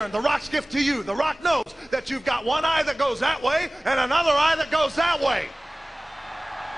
The Rock's gift to you. The Rock knows that you've got one eye that goes that way and another eye that goes that way.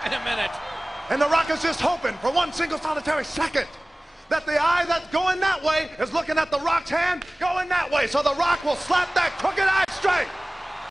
In a minute. And The Rock is just hoping for one single solitary second that the eye that's going that way is looking at The Rock's hand going that way. So The Rock will slap that crooked eye.